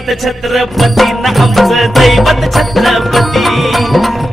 दैवत छत्रपती न आमचं दैवत छत्रपती.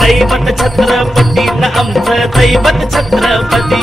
दैवत छत्रपती न आमचं दैवत छत्रपती.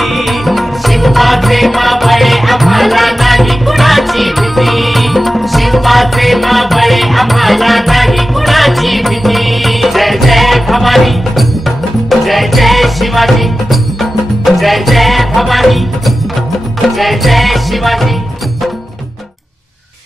शिवपाचे माबळे आम्हाला नाही कुणाची भीती. शिवपाचे माबळे आम्हाला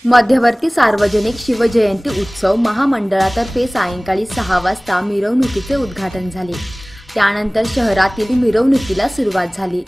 मध्यवर्ती सार्वजनिक शिवजयंती उत्सव महामंडळातर्फे सायंकाळी सहा वाजता मिरवणुकीचे उद्घाटन झाले. त्यानंतर शहरातील मिरवणुकीला सुरुवात झाली.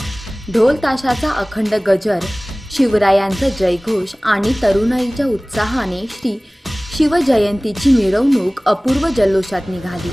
ढोल ताशाचा अखंड गजर शिवरायांचा जयघोष आणि तरुणाईच्या उत्साहाने श्री शिवजयंतीची मिरवणूक अपूर्व जल्लोषात निघाली.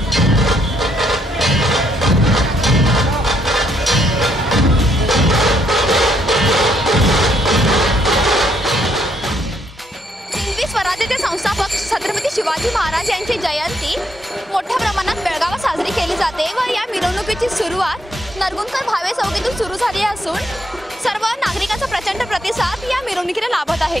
प्रचंड प्रतिसाद या मिरवणुकीला लाभत आहे.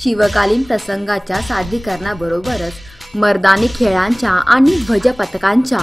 शिवकालीन प्रसंगाच्या सादरीकरणाबरोबरच मर्दानी खेळांच्या आणि ध्वजपथकांच्या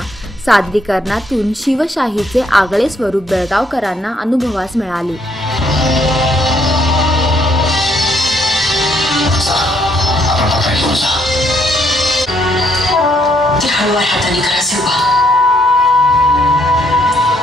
सादरीकरणातून शिवशाहीचे आगळे स्वरूप बेळगावकरांना अनुभवास मिळाले. हळूवार हाताने करा शिवा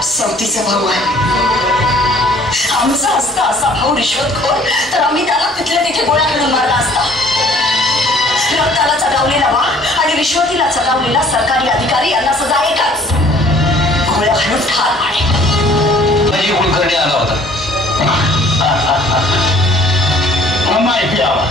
सवतीचा भाऊ आहे. असा भाऊ रिश्वतखोर तर आम्ही त्याला तिथल्या तिथे गोळ्या घालून मारला असता. रक्ताला चढवलेला वा आणि रिश्वतीला चढवलेला सरकारी अधिकारी यांना सजा एकच. गोळ्या घालून ठार मारे माझी कुलकर्णी आला होता. माहिती आला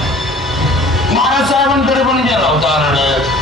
महाराज साहेबांकडे पण गेला होता रडत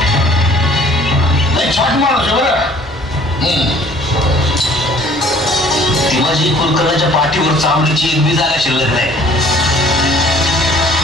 छाट माणूस बरं. माझी कुलकर्णाच्या पाठीवर चांबडीची एक बी जागा शिल्लक नाही.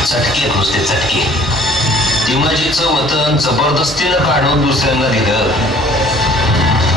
चटके नुसते चटके. ती माझी चवतन जबरदस्तीनं काढून दुसऱ्यांना दिलं.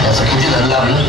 त्याचं किती धन लाभलं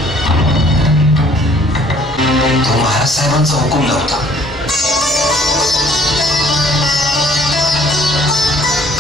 तो महाराज साहेबांचा हुकूम नव्हता.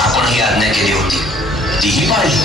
आपण ही आज्ञा केली होती. तीही पाळली.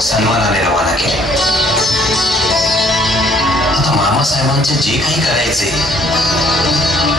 सन्मानाने रवाना केली. साहेबांचे जे काही करायचे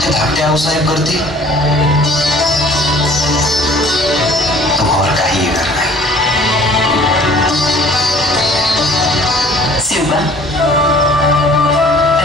ते धाकटे आऊसाहेब करतील. तुम्हाला काही येणार नाही. शिवा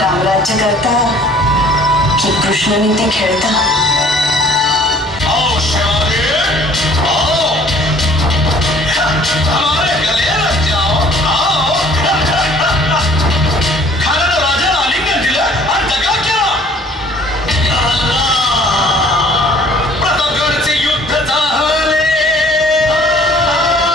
रामराज्य करता की कृष्णनीती खेळता? आओ शराबी आओ!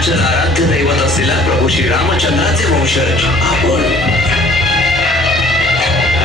असे आराध्य दैवत असलेला प्रभू श्रीरामचंद्राचे वंशज आपण.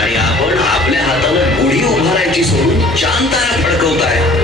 आणि आपण आपल्या हाताला गुढी उभारायची सोडून चांतारा फडकवताय आहे.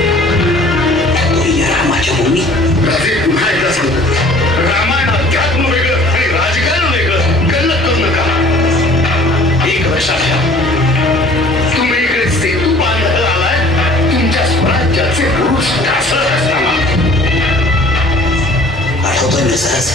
एसएस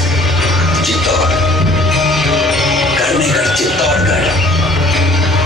चित्तौड़ करनेगढ़ चित्तौड़गढ़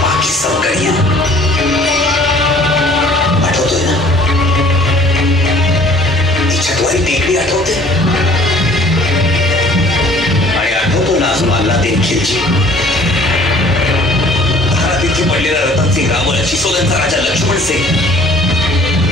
बाकी सब गलियाँ हटोते टेकड़ी हटोते अरे हटो तो ना मानला देख खिलची धारातीर्थी पडलेला रतन सिंह रावळ शिसोदनचा राजा लक्ष्मण सिंग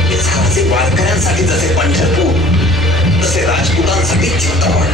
हे साहसी वारकऱ्यांसाठीच असे पंढरपूर तसे राजपुतांसाठी चित्तवड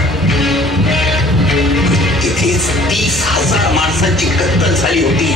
तिथेच तीस हजार माणसांची कत्तल झाली होती.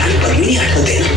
आणि बहिणी आठवते ना?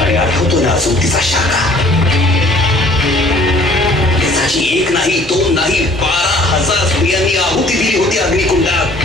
आणि आठवतो ना अजून तिचा शाखा. त्याची एक नाही दोन नाही बारा हजार स्त्रियांनी आहुती दिली होती अग्निकुंडात.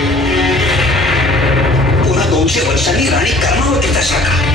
पुन्हा दोनशे वर्षांनी राणी कर्मावतीचा शाखा.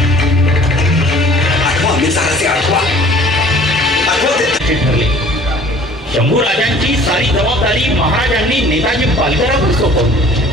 शंभू राजांची सारी जबाबदारी महाराजांनी नेताजी पालकरावर सोपवली.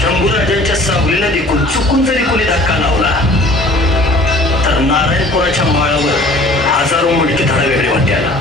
शंभूराजांच्या सावलीला देखून चुकून जरी कोणी धक्का लावला तर नारायणपुराच्या माळावर हजारो मडके धडा वेगळे वाट्याला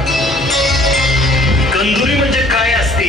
कंदुरी म्हणजे काय असते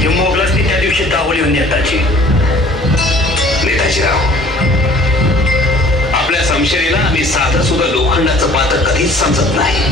हे मोगलासनी त्या दिवशी दावली होऊन नेताची नेताजीराव संशयेला आम्ही साधं सुद्धा लोखंडाचं पात्र कधीच समजत नाही.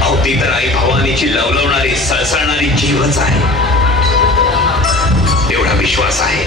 अहो ती तर आई भवानीची लवलवणारी सळसळणारी जीवच आहे. एवढा विश्वास आहे.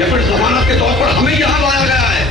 या फिर जमानत के तौर पर हमें यहाँ लाया गया है.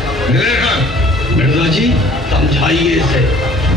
मिर्ज़ा जी समझाइए इसे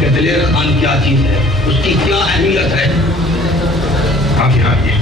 कि दिलेर खान क्या चीज़ है? उसकी क्या अहमियत है? आप यहाँ आइए।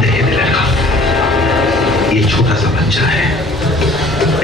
देखिए दिलेर खान ये छोटा सा बच्चा है।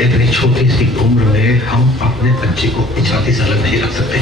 इतनी छोटी सी उम्र में हम अपने बच्चे को पिछाती से अलग नहीं रख सकते।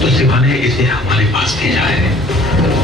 तो शिवा ने इसे हमारे पास भेजा है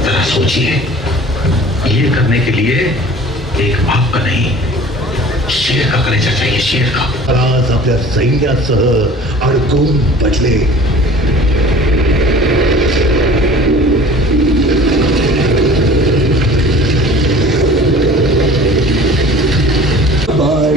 जरा सोचिए। ये करने के लिए एक बाप का नहीं, शेर का कलेजा चाहिए, शेर का। आज आपल्या सैन्यासह अडकून पडले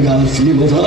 असली मज़ा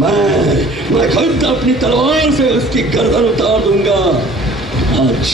मैं मैं खुद अपनी तलवार से उसकी गर्दन उतार दूँगा। आज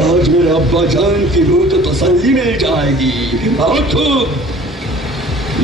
आज मेरे अब्बा जान की रूह को तसल्ली मिल जाएगी। तू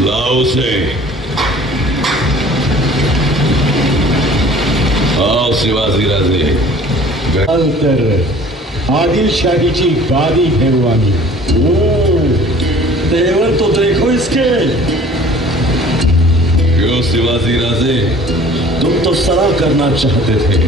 लाओ से आओ शिवाजी राजे। अंतर आदिलशाहीची गादी घेऊ आम्ही तेवर तो देखो इसके। शिवाजी राजे तुम तो सलाह करना चाहते थे।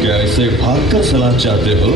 क्या ऐसे भागकर सलाह चाहते हो?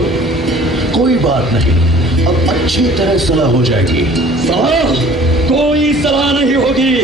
कोई बात नहीं अब अच्छी तरह सलाह हो जाएगी। सलाह कोई सलाह नहीं होगी।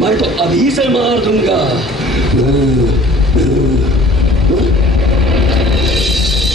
मैं तो अभी से मार दूँगा।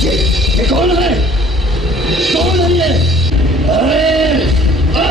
ये, ये कौन है? कौन है ये? अरे आ!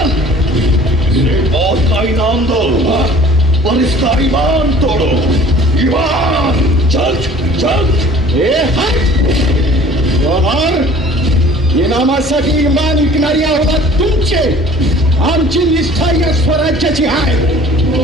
मौत का इनाम दो। और इसका ईमान तोड़ो ईमान चल चल ए इनामासाठी इमान विकणारी आहोत तुमचे आमची निष्ठा या स्वराज्याची आहे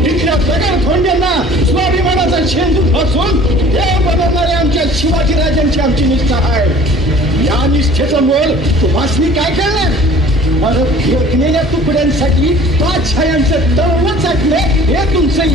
इथल्या बेकार खोंड्यांना स्वाभिमानाचा झेंडू फसवून देव बनवणारे आमच्या शिवाजी राजांची आमची निष्ठा आहे या निष्ठेचं मोल तुम्हाला काय करणार? अरे फेकलेल्या तुकड्यांसाठी पाच छायांचं तळवं चाटले हे तुमचं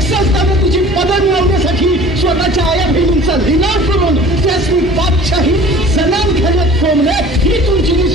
संस्थानं तुझी पदर मिळवण्यासाठी स्वतःच्या आया बहिणींचा लिलाव करून त्यासनी पाचशाही सलाम घालत कोंबले ही तुमची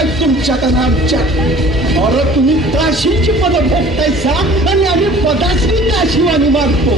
मग फरक आहे तुमच्यात आणि आमच्यात अरे तुम्ही काशीची पदं भोगतायसा आणि आम्ही पदासनी काशीवाणी मागतो.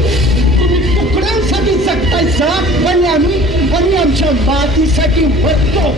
तुम्ही तुकड्यांसाठी जगतायसा आणि आम्ही आणि आमच्या मातीसाठी भरतो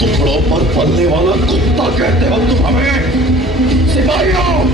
तुकडो पर पल्ले वाला कुत्ता कहते हो तुम हमें सिपाहियों!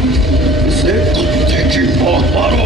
इसे कुत्ते की मौत मारो.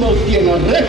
मग मौत रे.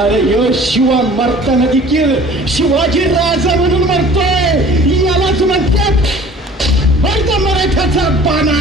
अरे यो शिवा मरताना देखील शिवाजी राजा म्हणून मरतोय. यालाच म्हणतात मरता मराठ्याचा पाना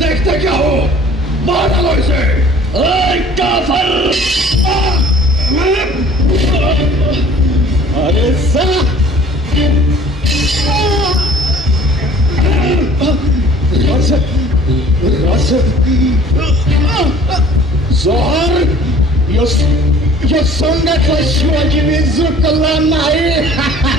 देखते क्या हो? मार इसे काफर अरे जा रस रस यो यो सोंगातला शिवाजी शिवाजी मी नाही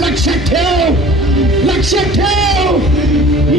लक्षात ठेव लक्षात ठेव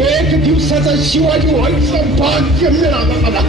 एक दिवसाचा शिवाजी व्हायचं भाग्य मिळालं मला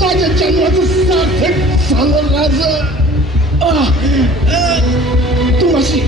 माझ्या जन्माचं सार्थक झालं राज तुम्हाशी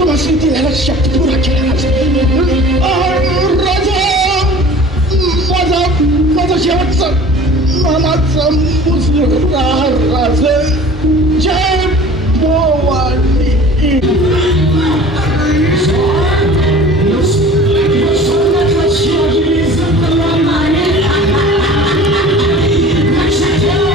तुम्हाशी दिलेला शब्द पुरा केला Muhammad from Muslim Rasul.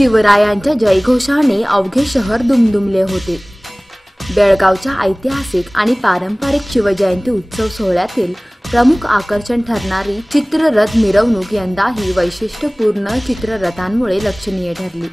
शिवरायांच्या जयघोषाने अवघे शहर दुमदुमले होते. बेळगावच्या ऐतिहासिक आणि पारंपरिक शिवजयंती उत्सव सोहळ्यातील प्रमुख आकर्षण ठरणारी चित्ररथ मिरवणूक यंदाही वैशिष्ट्यपूर्ण चित्ररथांमुळे लक्षणीय ठरली.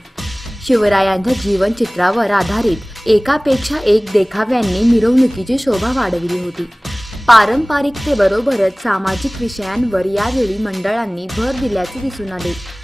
शिवरायांच्या जीवनचित्रावर आधारित एकापेक्षा एक देखाव्यांनी मिरवणुकीची शोभा वाढविली होती. पारंपरिकतेबरोबरच सामाजिक विषयांवर यावेळी मंडळांनी भर दिल्याचे दिसून आले.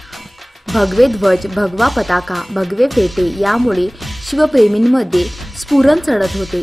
भगवे ध्वज भगवा पताका भगवे फेटे यामुळे शिवप्रेमींमध्ये स्फुरण चढत होते.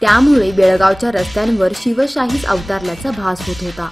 त्यामुळे बेळगावच्या रस्त्यांवर शिवशाहीच अवतारल्याचा भास होत होता.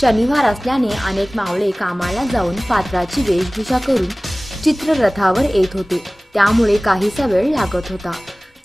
शनिवार असल्याने अनेक मावळे कामाला जाऊन पात्राची वेशभूषा करून चित्ररथावर येत होते. त्यामुळे काहीसा वेळ लागत होता.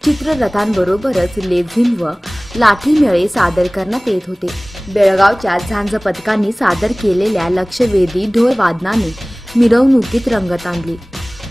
चित्ररथांबरोबरच लेझिम व लाठीमेळे सादर करण्यात येत होते. बेळगावच्या झांज पथकांनी सादर केलेल्या लक्षवेधी ढोल वादनाने मिरवणुकीत रंगत आणली.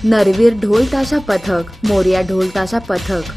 नरवीर ढोलताशा पथक मोर्या ढोलताशा पथक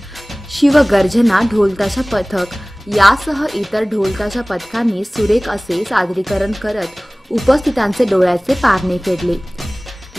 शिवगर्जना ढोलताशा पथक यासह इतर ढोलताशा पथकांनी सुरेख असे सादरीकरण करत उपस्थितांचे डोळ्याचे पारणे फेडले.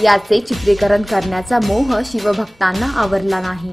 याचे चित्रीकरण करण्याचा मोह शिवभक्तांना आवरला नाही.